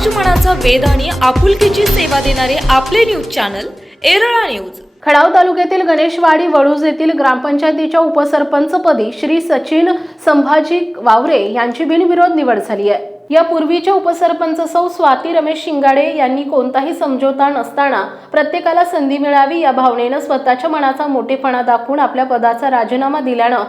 समाज मनाचा आणि आपुलकीची सेवा देणारे आपले news channel Erala news. Khatav तालुक्यातील गणेशवाडी वडूज येथील ग्रामपंचायतीच्या उपसरपंचपदी श्री सचिन संभाजी वावरे यांची बिनविरोध निवड झाली आहे. या पूर्वीच्या उपसरपंच सौ स्वाती रमेश शिंगाडे यांनी कोणताही समझोता नसताना प्रत्येकाला संधी मिळावी या भावनेनं स्वतःच्या मनाचा मोठेपणा दाखवून आपल्या पदाचा राजीनामा दिल्यानं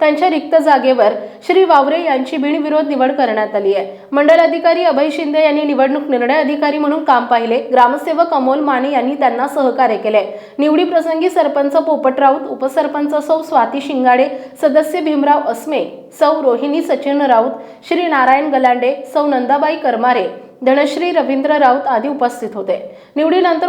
त्यांच्या रिक्त जागेवर श्री वावरे यांची बिनविरोध निवड करण्यात आली आहे. मंडल अधिकारी अभय शिंदे यांनी निवडणूक निर्णय अधिकारी म्हणून काम पाहिले. ग्रामसेवक अमोल माने यांनी त्यांना सहकार्य केले निवडी प्रसंगी सरपंच पोपट राऊत उपसरपंच सौ स्वाती शिंगाडे सदस्य भीमराव अस्मे सौ रोहिणी सचिन राऊत श्री नारायण गलांडे सौ नंदाबाई करमारे. धनश्री रवींद्र राऊत आदी उपस्थित होते. निवडीनंतर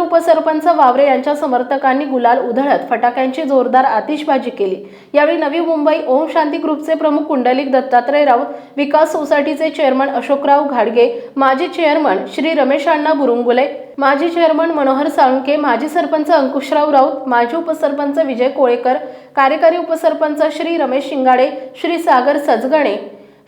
उपसरपंच वावरे यांच्या समर्थकांनी गुलाल उधळत फटाक्यांची जोरदार आतिषबाजी केली. यावेळी नवी मुंबई ओम शांती ग्रुपचे प्रमुख कुंडलिक दत्तात्रय राऊत विकास सोसायटीचे चेअरमन अशोकराव घाडगे माजी चेअरमन श्री रमेश अण्णा बुरुंगुले माजी चेअरमन मनोहर साळुंके माजी सरपंच अंकुशराव राऊत माजी उपसरपंच विजय कोळेकर कार्यकारी उपसरपंच श्री रमेश शिंगाडे श्री सागर सजगणे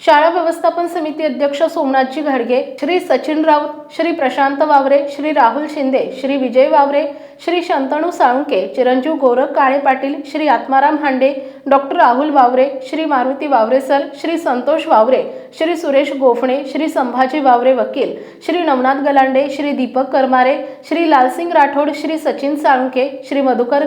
शाळा व्यवस्थापन समिती अध्यक्ष सोमनाथजी घाडगे श्री सचिन राऊत श्री प्रशांत वावरे श्री राहुल शिंदे श्री विजय वावरे श्री शंतनू साळुंके चिरंजीव गोरख काळे पाटील श्री आत्माराम हांडे डॉक्टर राहुल वावरे श्री मारुती वावरे सर श्री संतोष वावरे श्री सुरेश गोफणे श्री संभाजी वावरे वकील श्री नवनाथ गलांडे श्री दीपक करमारे श्री लालसिंग राठोड श्री सचिन साळुंके श्री मधुकर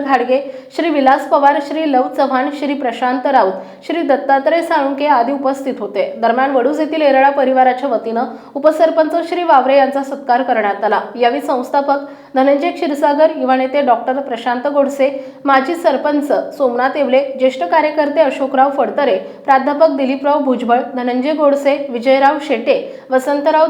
घाडगे श्री विलास पवार श्री लव चव्हाण श्री प्रशांत राऊत श्री दत्तात्रय साळुंके आदी उपस्थित होते. दरम्यान वडूज येथील एरळा परिवाराच्या वतीनं उपसरपंच श्री वावरे यांचा सत्कार करण्यात आला. यावेळी संस्थापक धनंजय क्षीरसागर युवा नेते डॉक्टर प्रशांत गोडसे माजी सरपंच सोमनाथ येवले ज्येष्ठ कार्यकर्ते अशोकराव फडतरे प्राध्यापक दिलीपराव भुजबळ धनंजय गोडसे विजयराव शेटे वसंतराव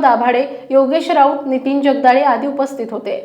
दाभाडे योगेश राऊत नितीन जगदाळे आदी उपस्थित होते.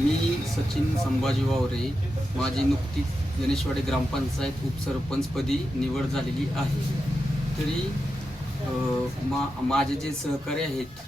मी सचिन संभाजी वावरे माझी नुकतीच गणेशवाडी ग्रामपंचायत उपसरपंचपदी निवड झालेली आहे. तरी मा माझे जे सहकारी आहेत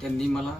त्यांनी मला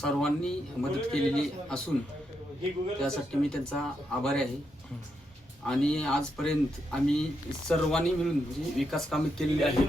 सर्वांनी मदत केलेली असून त्यासाठी मी त्यांचा आभारी आहे. आणि आजपर्यंत आम्ही सर्वांनी मिळून जी विकास कामे केलेली आहेत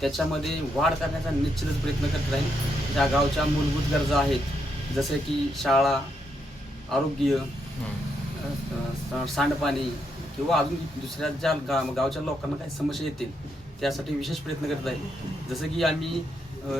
त्याच्यामध्ये वाढ करण्याचा निश्चितच प्रयत्न करत राहील. ज्या गावच्या मूलभूत गरजा आहेत जसे की शाळा आरोग्य सांडपाणी किंवा अजून दुसऱ्या ज्या गा गावच्या लोकांना काही समस्या येतील त्यासाठी विशेष प्रयत्न करत आहे जसं की आम्ही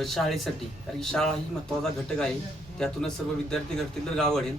शाळेसाठी कारण की शाळा ही महत्त्वाचा घटक आहे त्यातूनच सर्व विद्यार्थी घडतील तर गाव घडेल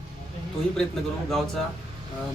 तोही प्रयत्न करू गावचा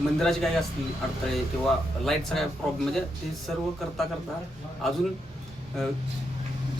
मंदिराचे काही असतील अडथळे किंवा लाईटचा काय प्रॉब्लेम म्हणजे ते सर्व करता करता अजून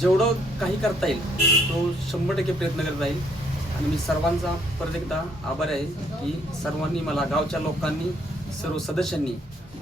जेवढं काही करता येईल तो शंभर टक्के प्रयत्न करता येईल आणि मी सर्वांचा परत एकदा आभार आहे की सर्वांनी मला गावच्या लोकांनी सर्व सदस्यांनी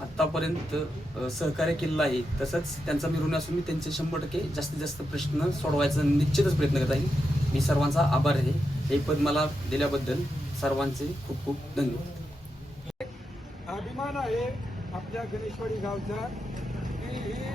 आत्तापर्यंत सहकार्य केलेलं आहे. तसंच त्यांचा मी ऋण असून मी त्यांचे शंभर टक्के जास्तीत जास्त प्रश्न सोडवायचा निश्चितच प्रयत्न करत आहे. मी सर्वांचा आभार आहे. हे पद मला दिल्याबद्दल सर्वांचे खूप खूप धन्यवाद. अभिमान आहे आपल्या गणेशवाडी गावचा की ही ही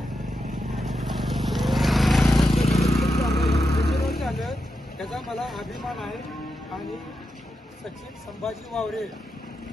झालं त्याचा अभिमान आहे आणि सचिन संभाजी वावरे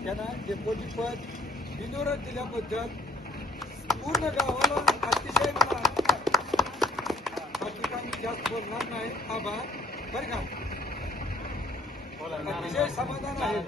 यांना डेपोटीपद बिनविरोध दिल्याबद्दल पूर्ण गावाला अतिशय मला. बाकी मी जास्त बोलणार नाही. आभार. बरं का? अतिशय समाधान आहे.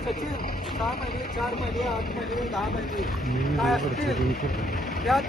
सचिन सहा महिने चार महिने आठ महिने दहा महिने काय असतील त्यात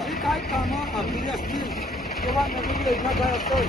जी काय कामं आपली असतील किंवा नवीन योजना काय असेल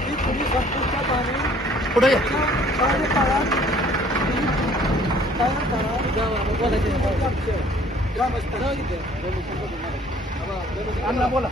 ती पुढे संपुष्टात आणि कार्यकाळात ती तयार करा ग्रामस्थांची अण्णा बोला.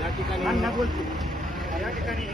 या ठिकाणी या ठिकाणी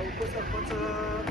उपसरपंच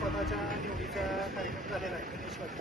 पदाच्या निवडीचा कार्यक्रम झालेला आहे गणेशवाडी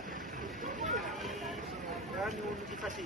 या निवडणुकीसाठी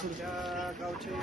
आमच्या गावचे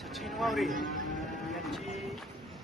सचिन वावरे यांची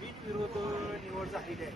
बिनविरोध निवड झालेली आहे.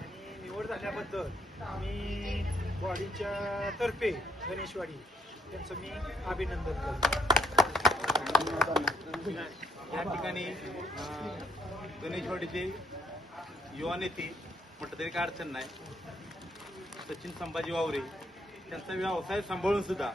आणि निवड झाल्याबद्दल मी वाडीच्या तर्फे गणेशवाडी त्यांचं मी अभिनंदन करतो. या ठिकाणी गणेशवाडीचे युवा नेते म्हटलं तरी काय अडचण नाही. सचिन संभाजी वावरे त्यांचा व्यवसाय सांभाळून सुद्धा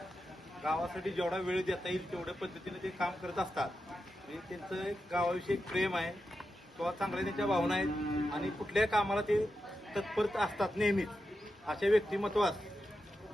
गावासाठी जेवढा वेळ देता येईल तेवढ्या पद्धतीने ते काम करत असतात. म्हणजे त्यांचं एक गावाविषयी प्रेम आहे. किंवा चांगल्या त्यांच्या भावना आहेत. आणि कुठल्याही कामाला ते तत्पर असतात नेहमीच. अशा व्यक्तिमत्वास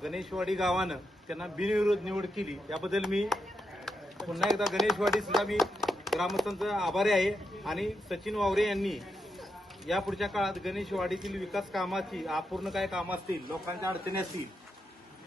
गणेशवाडी गावानं त्यांना बिनविरोध निवड केली. याबद्दल मी पुन्हा एकदा गणेशवाडी सुद्धा मी ग्रामस्थांचा आभारी आहे. आणि सचिन वावरे यांनी या पुढच्या काळात गणेशवाडीतील विकास कामाची अपूर्ण काय कामं असतील लोकांच्या अडचणी असतील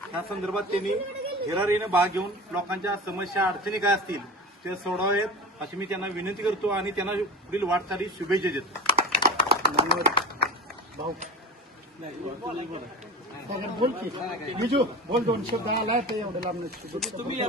त्या संदर्भात त्यांनी हिरारीने भाग घेऊन लोकांच्या समस्या अडचणी काय असतील ते सोडवावेत अशी मी त्यांना विनंती करतो आणि त्यांना पुढील वाटचाली शुभेच्छा देतो बोल की बिजू बोल दोन शब्द एवढं लांब तुम्ही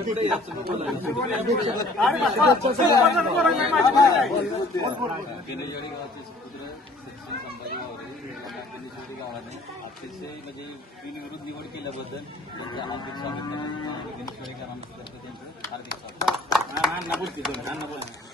बेनेजवाडी गावाचे सुपुत्र सचिन संभाजी वावरे यांना बेनेजवाडी गावाने अतिशय म्हणजे बिनविरोध निवड केल्याबद्दल त्यांचं हार्दिक स्वागत करतो आणि बेनेजवाडी ग्रामस्थांचं त्यांचं हार्दिक स्वागत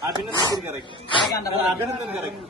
अभिनंदन करायचं अभिनंदन करायचं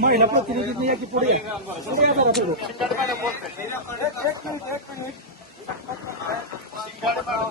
महिला प्रतिनिधींनी या की पुढे या. पुढे या जरा थोडं. एक- एक मिनिट एक मिनिट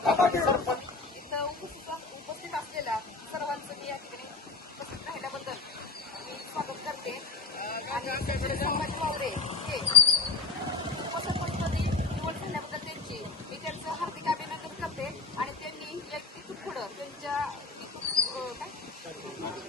इथं उपस्थित उपस्थित असलेल्या सर्वांचं मी या ठिकाणी उपस्थित राहिल्याबद्दल मी स्वागत करते आणि त्याचे संभाजी वावरे हे उपसरपंचपदी निवड झाल्याबद्दल त्यांची मी त्यांचं हार्दिक अभिनंदन करते आणि त्यांनी एक इथून पुढं त्यांच्या इथून अं, काय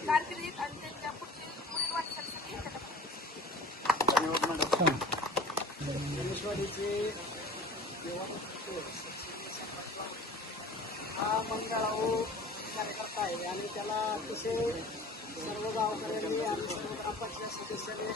कारकिर्दीत आणि त्यांच्या पुढची पुढील वाटचालीसाठी त्यांना हा मंगळाऊ कार्यकर्ता आहे आणि त्याला तसे सर्व गावकऱ्यांनी आणि सर्व ग्रामपंचायत सदस्यांनी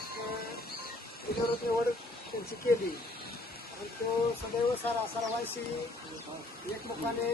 एक निवड त्यांची केली. आणि तो सदैव सर सर्वांशी एकमुखाने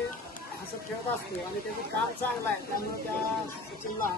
हसत खेळत असतो. आणि त्याचं काम चांगलं आहे. त्यामुळे त्या सचिनला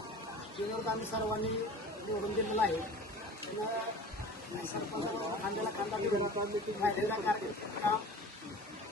बिनविरोध आम्ही सर्वांनी निवडून दिलेला आहे. सरपंच खांद्याला खांदा दिला फायद्याला कार्यक्रम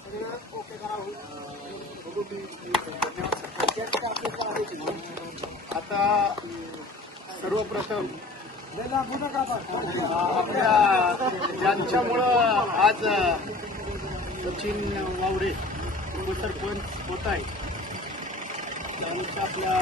सगळं ओके करावं. आता सर्वप्रथम ज्यांच्यामुळं आज सचिन वावडे उपसरपंच होत आहे त्यांच्या आपल्या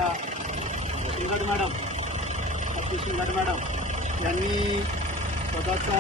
शिंगड मॅडम आपली शिंगड मॅडम यांनी स्वतःचा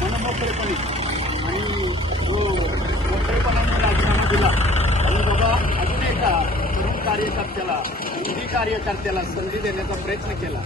मनमोकळेपणे आणि जो मोकळेपणाने राजीनामा दिला. आणि बाबा अजून एका तरुण कार्यकर्त्याला हिंदी कार्यकर्त्याला संधी देण्याचा प्रयत्न केला.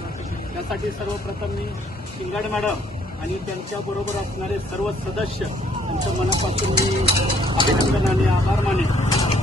त्यासाठी सर्वप्रथम मी शिंगाड मॅडम आणि त्यांच्याबरोबर असणारे सर्व सदस्य त्यांच्या मनापासून मी अभिनंदन आणि आभार मानेन.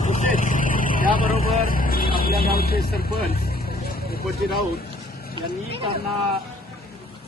तसेच त्याबरोबर आपल्या गावचे सरपंच उपजी राऊत यांनी त्यांना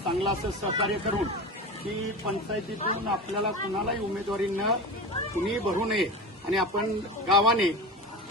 चांगलं असं सहकार्य करून की पंचायतीतून आपल्याला कुणालाही उमेदवारी न कुणी भरू नये आणि आपण गावाने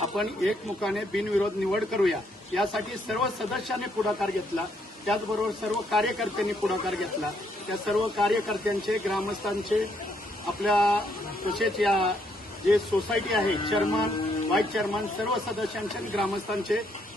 आपण एकमुखाने बिनविरोध निवड करूया. यासाठी सर्व सदस्यांनी पुढाकार घेतला. त्याचबरोबर सर्व कार्यकर्त्यांनी पुढाकार घेतला. त्या सर्व कार्यकर्त्यांचे ग्रामस्थांचे आपल्या तसेच या जे सोसायटी आहे चेअरमन व्हाईस चेअरमन सर्व सदस्यांचे आणि ग्रामस्थांचे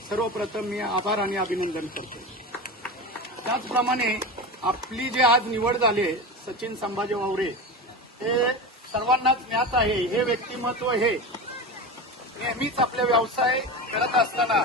सर्वप्रथम मी आभार आणि अभिनंदन करतो त्याचप्रमाणे आपली जे आज निवड झाली आहे, सचिन संभाजी वावरे हे सर्वांनाच ज्ञात आहे हे व्यक्तिमत्व हे नेहमीच आपले व्यवसाय करत असताना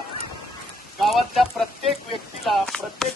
गावातल्या प्रत्येक व्यक्तीला प्रत्येक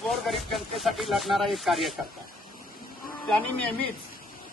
लढणारा एक कार्यकर्ता. त्यांनी नेहमीच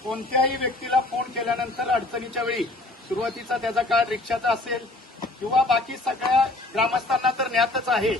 कोणत्याही व्यक्तीला फोन केल्यानंतर अडचणीच्या वेळी सुरुवातीचा त्याचा काळ रिक्षाचा असेल किंवा बाकी सगळ्या ग्रामस्थांना तर ज्ञातच आहे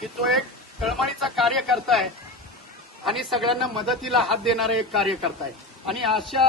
की तो एक तळमळीचा कार्यकर्ता आहे आणि सगळ्यांना मदतीला हात देणारा एक कार्यकर्ता आहे. आणि अशा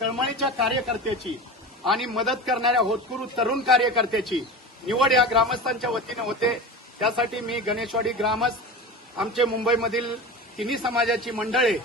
तळमळीच्या कार्यकर्त्याची आणि मदत करणाऱ्या होतकुरू तरुण कार्यकर्त्याची निवड या ग्रामस्थांच्या वतीनं होते. त्यासाठी मी गणेशवाडी ग्रामस्थ आमचे मुंबईमधील तिन्ही समाजाची मंडळे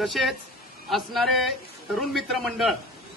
तसेच असणारे तरुण मित्र मंडळ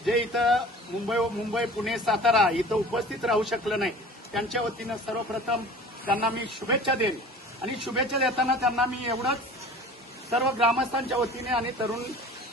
जे इथं मुंबई मुंबई पुणे सातारा इथं उपस्थित राहू शकलं नाही त्यांच्या वतीनं सर्वप्रथम त्यांना मी शुभेच्छा देईन. आणि शुभेच्छा देताना त्यांना मी एवढंच सर्व ग्रामस्थांच्या वतीने आणि तरुण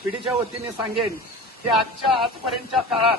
पिढीच्या वतीने सांगेन की आजच्या आजपर्यंतच्या काळात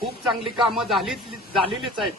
खूप चांगली कामं झालीच झालेलीच आहेत.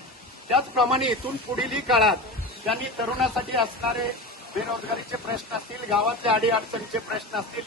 त्याचप्रमाणे इथून पुढीलही काळात त्यांनी तरुणासाठी असणारे बेरोजगारीचे प्रश्न असतील गावातल्या अडीअडचणीचे प्रश्न असतील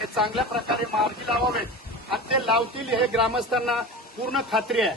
हे चांगल्या प्रकारे मार्गी लावावेत. आणि ते लावतील हे ग्रामस्थांना पूर्ण खात्री आहे.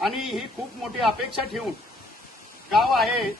आणि ही खूप मोठी अपेक्षा ठेवून गाव आहे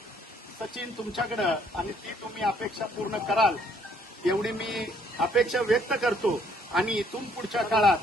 सचिन तुमच्याकडं आणि ती तुम्ही अपेक्षा पूर्ण कराल एवढी मी अपेक्षा व्यक्त करतो. आणि इथून पुढच्या काळात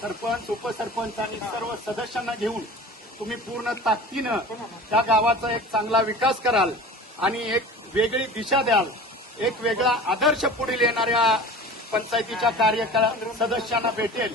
सरपंच उपसरपंच आणि सर्व सदस्यांना घेऊन तुम्ही पूर्ण ताकदीनं त्या गावाचा एक चांगला विकास कराल. आणि एक वेगळी दिशा द्याल. एक वेगळा आदर्श पुढील येणाऱ्या पंचायतीच्या कार्यकाळ सदस्यांना भेटेल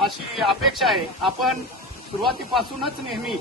अशी अपेक्षा आहे. आपण सुरुवातीपासूनच नेहमी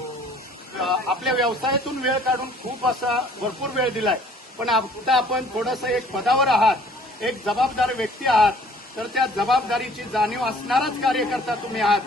आपल्या व्यवसायातून वेळ काढून खूप असा भरपूर वेळ दिलाय. पण आता आपण थोडंसं एक पदावर आहात एक जबाबदार व्यक्ती आहात तर त्या जबाबदारीची जाणीव असणाराच कार्यकर्ता तुम्ही आहात.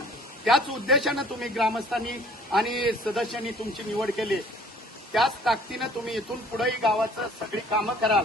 त्याच उद्देशानं तुम्ही ग्रामस्थांनी आणि सदस्यांनी तुमची निवड केली. त्याच ताकदीनं तुम्ही इथून पुढेही गावाचं सगळी कामं कराल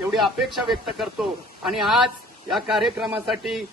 एवढी अपेक्षा व्यक्त करतो. आणि आज या कार्यक्रमासाठी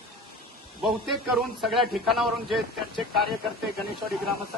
बहुतेक करून सगळ्या ठिकाणावरून जे त्यांचे कार्यकर्ते गणेशवाडी ग्रामस्थ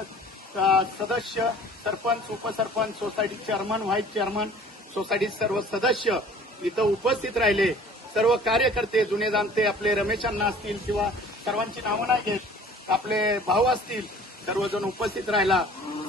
सदस्य sarpanch upsarpanch society chairman vice chairman society सर्व सदस्य इथं उपस्थित राहिले. सर्व कार्यकर्ते जुने जाणते आपले रमेशांना असतील किंवा सर्वांची नावं नाही घेत आपले भाऊ असतील सर्वजण उपस्थित राहिला.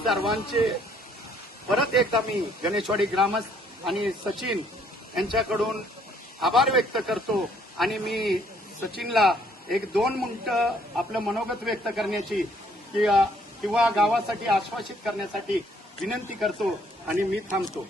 सर्वांचे परत एकदा मी गणेशवाडी ग्रामस्थ आणि सचिन यांच्याकडून आभार व्यक्त करतो आणि मी सचिनला एक दोन मिनिटं आपलं मनोगत व्यक्त करण्याची किंवा किंवा गावासाठी आश्वासित करण्यासाठी विनंती करतो आणि मी थांबतो.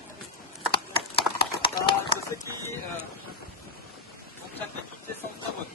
जसं की संस्थापक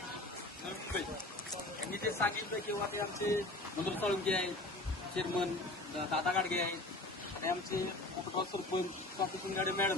नवी मुंबई यांनी जे सांगितलं किंवा ते आमचे मधुर साळुंके आहेत चेअरमन दादा गाडगे आहेत आणि आमचे उपगाव सरपंच स्वाती शिंगाडे मॅडम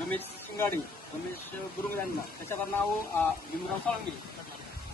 रमेश शिंगाडे रमेश गुरुंग यांना. त्याच्यावर नाव अ, भीमराव तर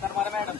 सरमारा मॅडम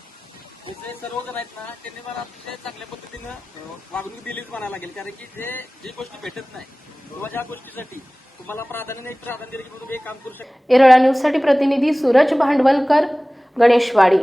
हे जे सर्वजण आहेत ना त्यांनी मला अतिशय चांगल्या पद्धतीनं वागणूक दिलीच म्हणायला लागेल. कारण की जे जी गोष्टी भेटत नाही किंवा ज्या गोष्टीसाठी तुम्हाला प्राधान्य नाही प्राधान्य दिलं की तुम्ही काम करू शकता. एरळा न्यूजसाठी प्रतिनिधी सूरज भांडवलकर गणेशवाडी.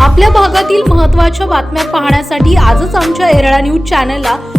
आपल्या भागातील महत्त्वाच्या बातम्या पाहण्यासाठी आजच आमच्या एरळा न्यूज चॅनलला